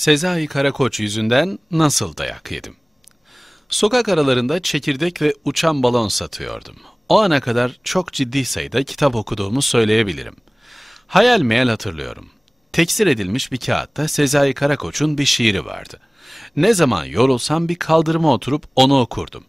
Sezai Karakoç yüzünden nasıl dayak yedim? Sokak aralarında çekirdek ve uçan balon satıyordum. O ana kadar çok ciddi sayıda kitap okuduğumu söyleyebilirim. Hayal meyal hatırlıyorum. Teksir edilmiş bir kağıtta Sezai Karakoç'un bir şiiri vardı. Ne zaman yorulsam bir kaldırıma oturup onu okurdum.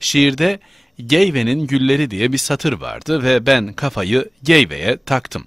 Şiirde Geyve'nin Gülleri diye bir satır vardı ve ben kafayı Geyve'ye taktım.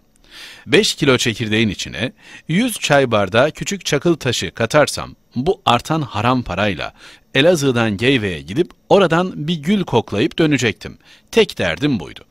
5 kilo çekirdeğin içine 100 çay bardağı küçük çakıl taşı katarsam bu artan haram parayla Elazığ'dan Geyve'ye gidip oradan bir gül koklayıp dönecektim. Tek derdim buydu.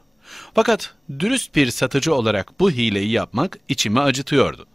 Fakat dürüst bir satıcı olarak bu hileyi yapmak içimi acıtıyordu.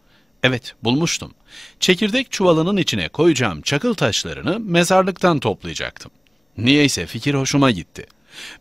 Evet, bulmuştum. Çekirdek çuvalının içine koyacağım çakıl taşlarını mezarlıktan toplayacaktım. Niyeyse fikir hoşuma gitti.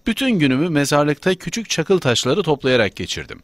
Bütün günümü mezarlıkta küçük çakıl taşları toplayarak geçirdim.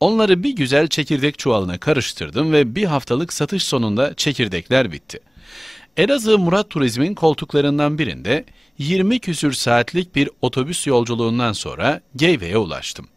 Onları bir güzel çekirdek çuvalına karıştırdım ve bir haftalık satış sonunda çekirdekler bitti. Elazığ Murat Turizm'in koltuklarından birinde 20 küsür saatlik bir otobüs yolculuğundan sonra Geyve'ye ulaştım.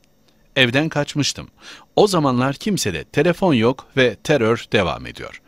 Evden kaçmıştım. O zamanlar kimsede telefon yok ve terör devam ediyor.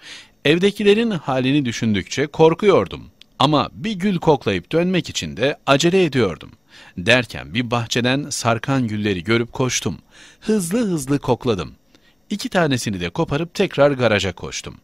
Evdekilerin halini düşündükçe korkuyordum. Ama bir gül koklayıp dönmek için de acele ediyordum. Derken bir bahçeden sarkan gülleri görüp koştum. Hızlı hızlı kokladım. İki tanesini de koparıp tekrar garaja koştum.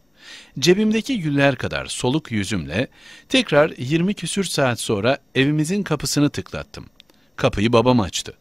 Cebimdeki güller kadar soluk yüzümle tekrar 20 küsür saat sonra evimizin kapısını tıklattım. Kapıyı babam açtı.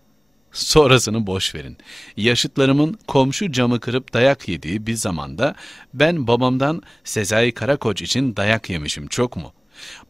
Sonrasını boş verin. Yaşıtlarımın komşu camı kırıp dayak yediği bir zamanda ben babamdan Sezai Karakoç için dayak yemişim çok mu?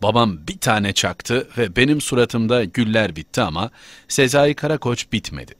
Babam bir tane çaktı ve benim suratımda güller bitti ama Sezai Karakoç bitmedi.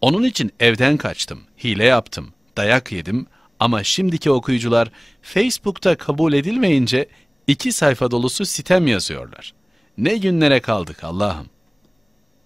Onun için evden kaçtım, hile yaptım, dayak yedim ama şimdiki okuyucular Facebook'ta kabul edilmeyince iki sayfa dolusu sitem yazıyorlar. Ne günlere kaldık Allah'ım.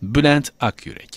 Bülent Akyürek